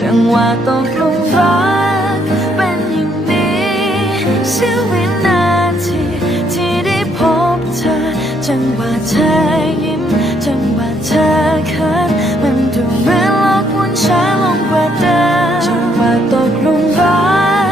จังหวะตกลุมรักเป็นอย่างนี้ชีววินาทีที่ได้พบเธอ จังหวะเธอยิ้ม จังหวะเธอเขินมันดูเหมือนโลกหมุนช้าลงกว่าเดิมจังหวะตกลุมรั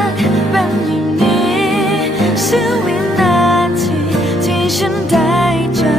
กเป็นอย่างนี้ชีววินาทีที่ฉันได้เจอ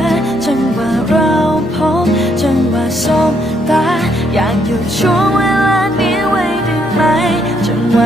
จังหวะเราพบ จังหวะสบตาอยากหยุดช่วง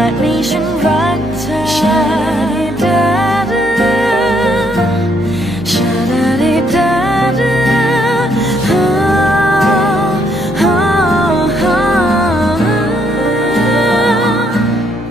าดนี้ฉันรักเธอ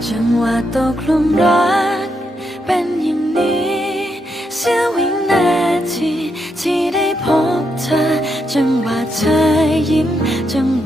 จังหวะตกลุมรักเป็นอย่างนี้เสี้ยววินาทีที่ได้พบเธอ จังหวะเธยิ้มจัง